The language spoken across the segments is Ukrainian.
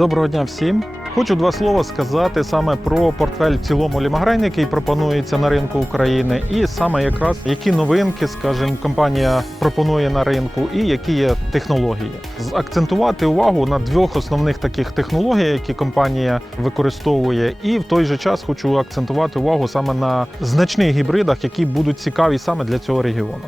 Доброго дня всім. Хочу два слова сказати саме про портфель в цілому Лімагрейн, який пропонується на ринку України, і саме якраз які новинки, скажімо, компанія пропонує на ринку, і які є технології. Акцентувати увагу на двох основних таких технологіях, які компанія використовує, і в той же час хочу акцентувати увагу саме на значних гібридах, які будуть цікаві саме для цього регіону.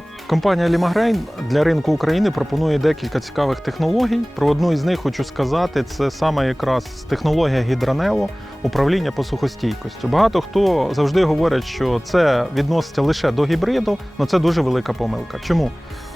Компанія Лімагрейн для ринку України пропонує декілька цікавих технологій. Про одну із них хочу сказати: це саме якраз технологія гідранео управління по сухостійкості. Багато хто завжди говорить, що це відноситься лише до гібриду, але це дуже велика помилка. Чому?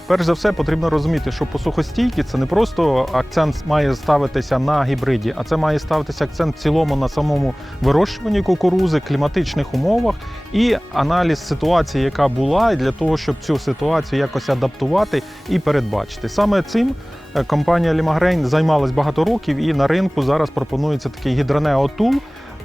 Перш за все, потрібно розуміти, що посухостійкість це не просто акцент має ставитися на гібриді, а це має ставитися акцент в цілому на самому вирощуванні кукурузи, кліматичних умовах і аналіз ситуації, яка була, для того, щоб цю ситуацію якось адаптувати і передбачити. Саме цим е, компанія Лімагрейн займалась багато років, і на ринку зараз пропонується такий гідронео тул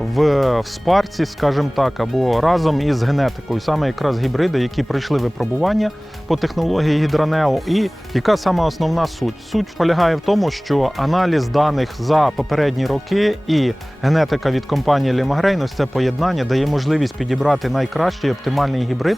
в, в спарці, скажімо так, або разом із генетикою, саме якраз гібриди, які пройшли випробування по технології гідронео. І яка саме основна суть? Суть полягає в тому, що аналіз даних за попередні роки і генетика від компанії Лімагрейн, ось це поєднання дає можливість підібрати найкращий оптимальний гібрид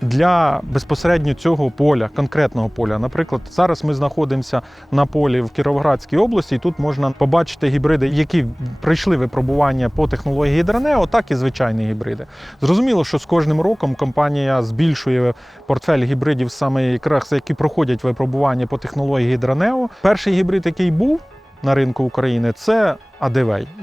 для безпосередньо цього поля, конкретного поля. Наприклад, зараз ми знаходимося на полі в Кіровоградській області, і тут можна побачити гібриди, які пройшли випробування по технології гідронео, так і звичайні гібриди. Зрозуміло, що з кожним роком компанія збільшує портфель гібридів, саме якраз які проходять випробування по технології гідронео. Перший гібрид, який був на ринку України, це Адевей.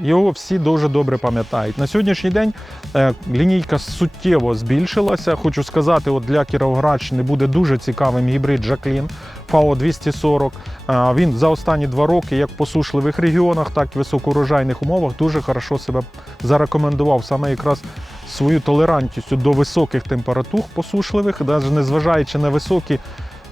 Його всі дуже добре пам'ятають. На сьогоднішній день е, лінійка суттєво збільшилася. Хочу сказати, от для Кіровоградщини буде дуже цікавим гібрид Жаклін ФАО 240. Е, Він за останні два роки, як в посушливих регіонах, так і в високоурожайних умовах, дуже хорошо себе зарекомендував саме якраз свою толерантністю до високих температур посушливих, навіть незважаючи на високі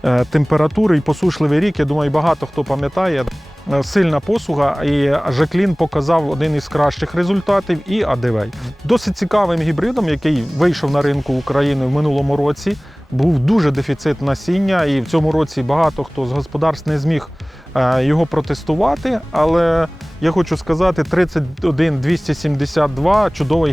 е, температури і посушливий рік. Я думаю, багато хто пам'ятає. Е, Сильна посуга, і Жаклін показав один із кращих результатів, і Адевей. Досить цікавим гібридом, який вийшов на ринку України в минулому році. Був дуже дефіцит насіння, і в цьому році багато хто з господарств не зміг е, його протестувати. Але я хочу сказати, 31272 чудовий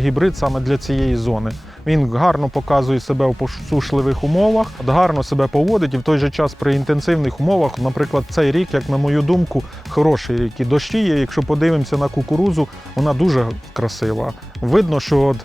гібрид саме для цієї зони. Він гарно показує себе в посушливих умовах, гарно себе поводить і в той же час при інтенсивних умовах, наприклад, цей рік, як на мою думку, хороший рік. І дощі є. Якщо подивимося на кукурузу, вона дуже красива. Видно, що от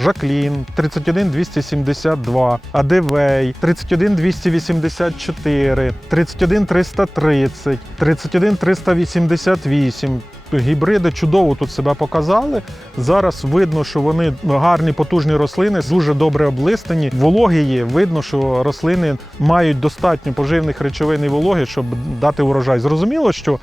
Жаклін 31272, Адевей 31284, 31330, 31388. Гібриди чудово тут себе показали. Зараз видно, що вони гарні потужні рослини, дуже добре облистані. Вологі є. Видно, що рослини мають достатньо поживних речовин і вологи, щоб дати урожай. Зрозуміло, що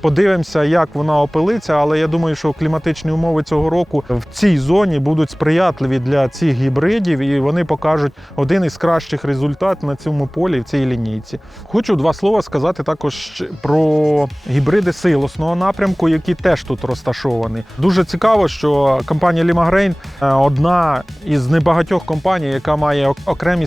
подивимося, як вона опилиться, але я думаю, що кліматичні умови цього року в цій зоні будуть сприятливі для цих гібридів, і вони покажуть один із кращих результатів на цьому полі в цій лінійці. Хочу два слова сказати також про гібриди силосного напрямку, які теж тут розташовані. Дуже цікаво, що компанія Лімагрейн одна із небагатьох компаній, яка має окремі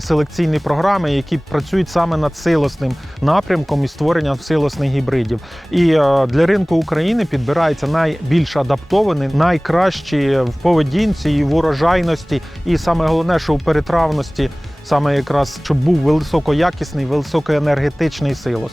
селекційні програми, які працюють саме над силосним напрямком і створенням силосних гібридів. І е, для ринку України підбирається найбільш адаптований, найкращі в поведінці і в урожайності, і саме головне, що в перетравності. Саме якраз щоб був високоякісний, високоенергетичний силос.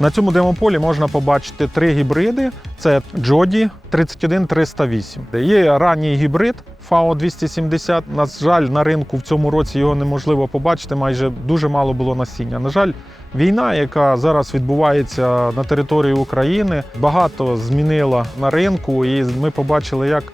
На цьому демополі можна побачити три гібриди: це Джоді 31308. Є ранній гібрид ФАО 270. На жаль, на ринку в цьому році його неможливо побачити. Майже дуже мало було насіння. На жаль, війна, яка зараз відбувається на території України, багато змінила на ринку, і ми побачили, як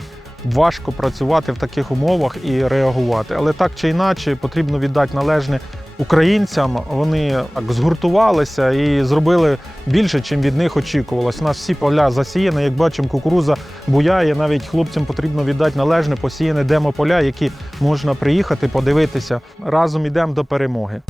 важко працювати в таких умовах і реагувати. Але так чи інакше потрібно віддати належне українцям. Вони так згуртувалися і зробили більше, чим від них очікувалось. У нас всі поля засіяні. Як бачимо, кукуруза буяє. Навіть хлопцям потрібно віддати належне посіяне демополя, які можна приїхати, подивитися. Разом йдемо до перемоги.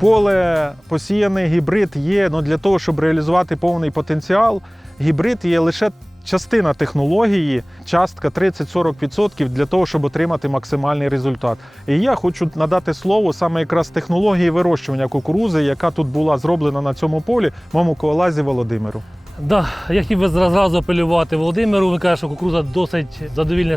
Поле посіяний гібрид є ну, для того, щоб реалізувати повний потенціал. Гібрид є лише частина технології, частка 30-40% для того, щоб отримати максимальний результат. І я хочу надати слово саме якраз технології вирощування кукурузи, яка тут була зроблена на цьому полі, моєму колазі Володимиру. Да, я хотів би зразу апелювати Володимиру. Він каже, що кукурудза досить задовільний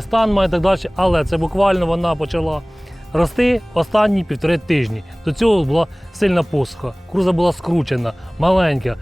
стан має так далі, але це буквально вона почала рости останні півтори тижні. До цього була сильна посуха. Кукурудза була скручена, маленька.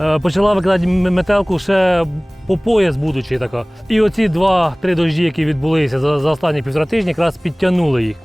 Е, Почала викидати метелку ще по пояс, будучи така. І оці два-три дощі, які відбулися за, за останні півтора тижні, якраз підтягнули їх.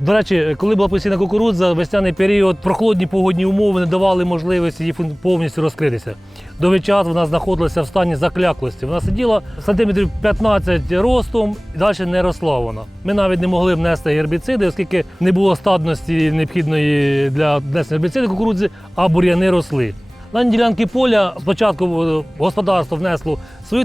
До речі, коли була постійна кукурудза, весняний період, прохолодні погодні умови не давали можливості фун- повністю розкритися. Довгий час вона знаходилася в стані закляклості. Вона сиділа сантиметрів 15 ростом і далі не росла вона. Ми навіть не могли внести гербіциди, оскільки не було стадності необхідної для внесення гербіциду кукурудзи, а бур'яни росли. На ділянки поля спочатку господарство внесло свою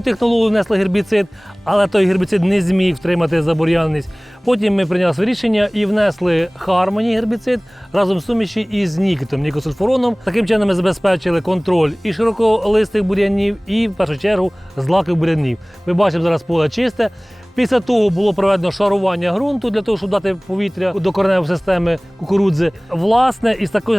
технологію, внесло гербіцид, але той гербіцид не зміг втримати забур'яненість. Потім ми прийняли рішення і внесли Хармоні гербіцид разом з суміші із нікітом, нікосульфуроном. Таким чином ми забезпечили контроль і широколистих бур'янів, і в першу чергу злаких бур'янів. Ми бачимо зараз поле чисте. Після того було проведено шарування ґрунту для того, щоб дати повітря до кореневої системи кукурудзи. Власне, із такої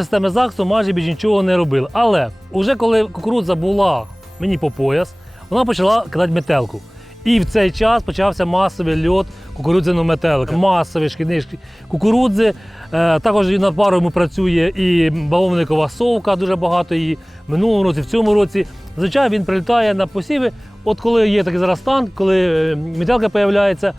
системи захисту майже більш нічого не робили. Але вже коли кукурудза була мені по пояс, вона почала кидати метелку. І в цей час почався масовий льот кукурудзяного метелика. Масовий шкідник кукурудзи. Е, також на пару йому працює і бавовникова совка, дуже багато її в минулому році, в цьому році. Звичайно, він прилітає на посіви. От коли є такий зараз стан, коли е, метелка з'являється,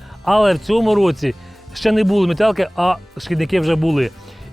але в цьому році ще не було метелки, а шкідники вже були.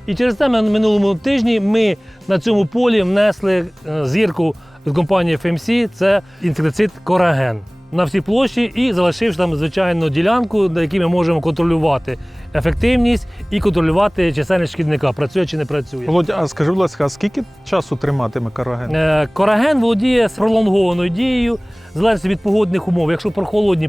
І через те на минулому тижні ми на цьому полі внесли е, зірку від компанії FMC, це інсектицид Кораген на всій площі і залишивши там звичайно ділянку, на якій ми можемо контролювати ефективність і контролювати чисельність шкідника, працює чи не працює. Володя, а скажи, будь ласка, а скільки часу триматиме караген? Е, Кораген володіє з пролонгованою дією, залежить від погодних умов. Якщо прохолодні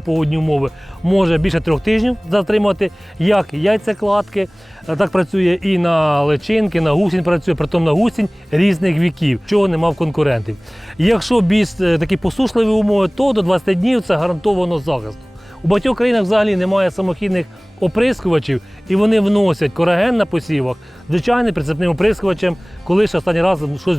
погодні умови, може більше трьох тижнів затримати, як яйцекладки, е, так працює і на личинки, на гусінь працює, притом на гусінь різних віків, чого не мав конкурентів. Якщо більш е, такі посушливі умови, то до 20 днів це гарантовано захист. У багатьох країнах взагалі немає самохідних оприскувачів, і вони вносять кораген на посівах звичайним прицепним оприскувачем, коли ще останній раз щось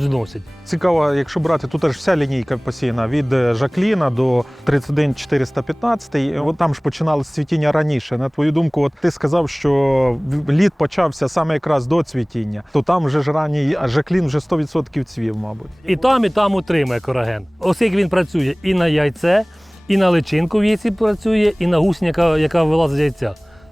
вносять. Цікаво, якщо брати, тут ж вся лінійка посіяна від е, Жакліна до 31415. От там ж починали з цвітіння раніше. На твою думку, от ти сказав, що лід почався саме якраз до цвітіння, то там вже ж ранній, а Жаклін вже 100% цвів, мабуть. І там, і там утримує кораген. Оскільки він працює і на яйце, і на личинку в яйці працює, і на гусінь, яка, яка вилазить з яйця.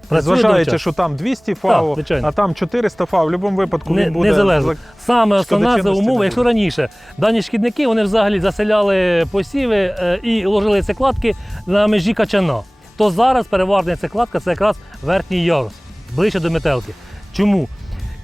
Працює Зважаючи, що там 200 фау, звичайно. а там 400 фау, в будь-якому випадку Не, він буде незалежно. Саме основна це шкодочинності не умова, буде. якщо раніше дані шкідники вони взагалі заселяли посіви е, і ложили ці кладки на межі качана, то зараз переважна ця кладка це якраз верхній ярус, ближче до метелки. Чому?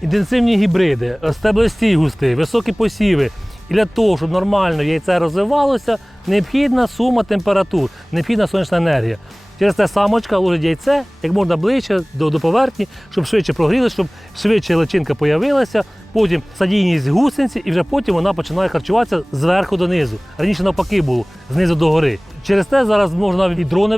Інтенсивні гібриди, е, стеблесті густи, високі посіви. І для того, щоб нормально яйце розвивалося, необхідна сума температур, необхідна сонячна енергія. Через те самочка ложить яйце як можна ближче до, до поверхні, щоб швидше прогрілося, щоб швидше личинка появилася, потім садійність гусениці, і вже потім вона починає харчуватися зверху донизу. Раніше навпаки було знизу до гори. Через те зараз можна і дрони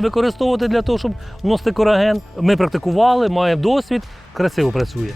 використовувати для того, щоб вносити кораген. Ми практикували, маємо досвід, красиво працює.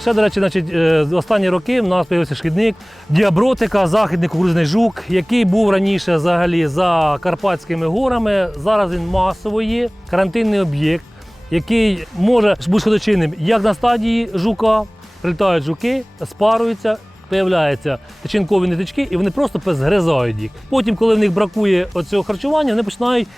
Ще, до речі, значить, е, останні роки в нас з'явився шкідник діабротика, західний кукурудзний жук, який був раніше взагалі за Карпатськими горами. Зараз він масово карантинний об'єкт, який може бути шкодочинним як на стадії жука, прилітають жуки, спаруються. Появляються тичинкові ниточки, і вони просто згризають їх. Потім, коли в них бракує оцього харчування, вони починають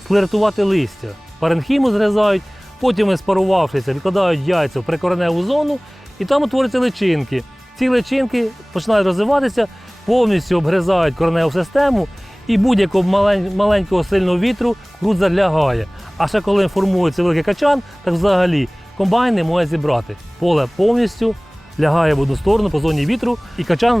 склератувати листя. Паренхіму згризають, потім, спарувавшися, відкладають яйця в прикореневу зону, і там утворюються личинки. Ці личинки починають розвиватися, повністю обгризають кореневу систему, і будь-якого маленького сильного вітру кукурудза лягає. А ще коли формується великий качан, так взагалі комбайн не може зібрати. Поле повністю лягає в одну сторону по зоні вітру, і качан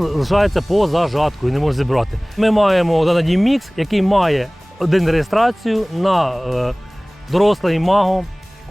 лишається поза жаткою, не може зібрати. Ми маємо Данадій мікс, який має один реєстрацію на е, дорослий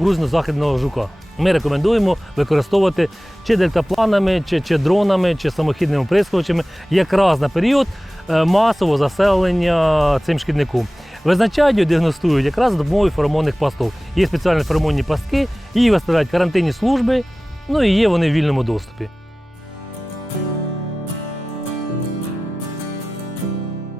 маго кукурудзно-західного жука. Ми рекомендуємо використовувати чи дельтапланами, чи, чи дронами, чи самохідними прискувачами якраз на період е, масового заселення цим шкідником. Визначають його, діагностують якраз за допомогою феромонних пастов. Є спеціальні феромонні пастки, її виставляють карантинні служби, ну і є вони в вільному доступі.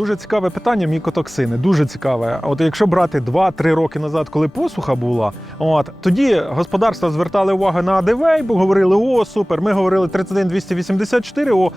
Дуже цікаве питання. Мікотоксини. Дуже цікаве. От якщо брати 2-3 роки назад, коли посуха була, от тоді господарства звертали увагу на АДВ, бо говорили: о, супер. Ми говорили 31284, о.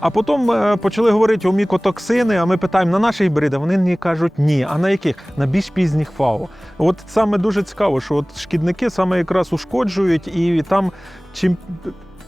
А потім е, почали говорити о мікотоксини, а ми питаємо на наші гібриди. Вони не кажуть ні. А на яких? На більш пізніх ФАО. От саме дуже цікаво, що от шкідники саме якраз ушкоджують, і там чим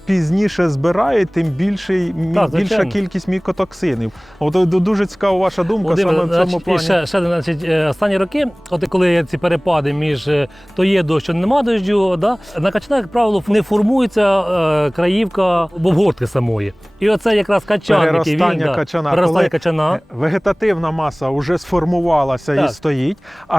пізніше збирають, тим більший, мі- Так, більша кількість мікотоксинів. От, дуже цікава ваша думка Володимир, саме в цьому плані. І ще, ще значить, е, останні роки, от коли є ці перепади між е, то є дощ, то нема дощу, да, на качанах, як правило, не формується е, краївка обгортки самої. І оце якраз качан, який він, да, качана. переростання качана. Вегетативна маса вже сформувалася Так. і стоїть, а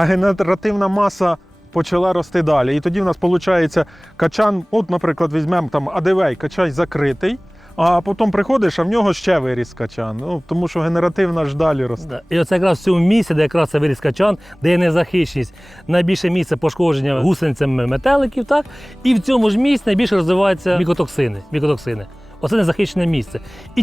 генеративна маса почала рости далі. І тоді в нас виходить качан, от, наприклад, візьмемо там адевей, качай закритий. А потім приходиш, а в нього ще виріс качан. Ну, тому що генеративна ж далі росте. І оце якраз в цьому місці, де якраз це виріс качан, де є незахищеність, найбільше місце пошкодження гусеницями метеликів, так? І в цьому ж місці найбільше розвиваються мікотоксини. мікотоксини. Оце незахищене місце. І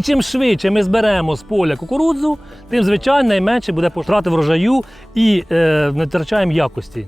чим швидше ми зберемо з поля кукурудзу, тим, звичайно, найменше буде втрати врожаю і е, не втрачаємо якості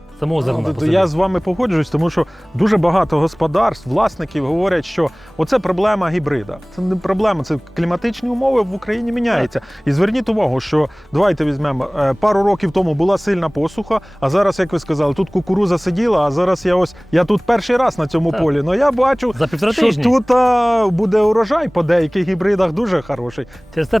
самого зерна. Ну, по собі. я з вами погоджуюсь, тому що дуже багато господарств, власників говорять, що оце проблема гібрида. Це не проблема, це кліматичні умови в Україні міняються. І зверніть увагу, що давайте візьмемо е, пару років тому була сильна посуха, а зараз, як ви сказали, тут кукуруза сиділа, а зараз я ось я тут перший раз на цьому Так. полі. Ну я бачу. За півтора Що тижні. тут а, буде урожай по деяких гібридах дуже хороший. Через це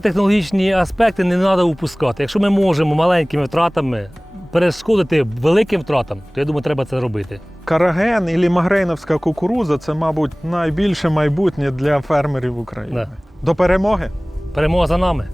технологічні аспекти не треба упускати. Якщо ми можемо маленькими втратами перешкодити великим втратам, то я думаю, треба це робити. Караген і Магрейновська кукуруза це, мабуть, найбільше майбутнє для фермерів України. Да. До перемоги! Перемога за нами.